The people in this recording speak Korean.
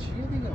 지혜비가